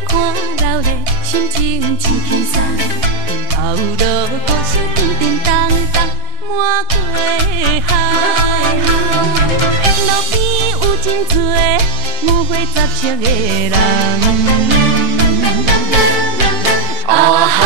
看老的心情真轻松，头路歌声叮叮当当满街行。路边有真多五花杂色的人。啊哈，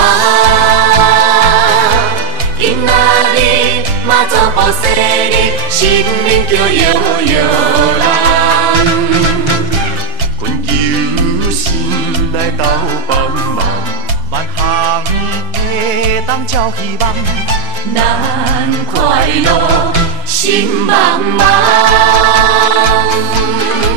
今仔日妈祖保生日，心灵叫摇摇人。当照希望，咱快乐心茫茫。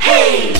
嘿，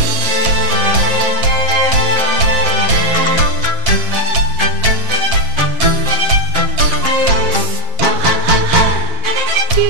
你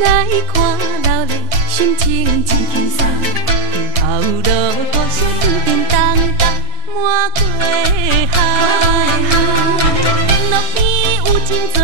来看老的心情真轻松，头路。满街行，边有真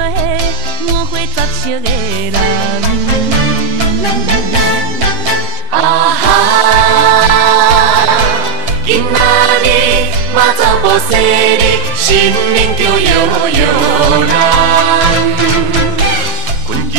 多五花杂色的人。啊哈，今仔日妈祖保生日，心灵就摇摇人。困求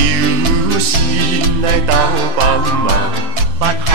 神来斗帮忙，万行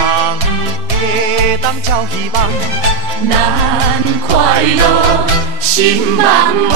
会当照希望。咱快乐心茫茫，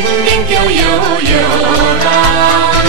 心灵叫摇摇人，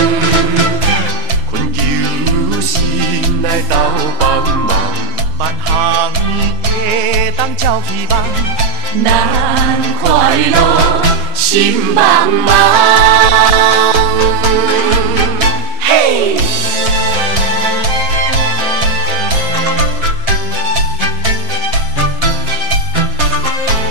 困求神来斗帮忙，万行会当照希望，咱快乐心茫茫，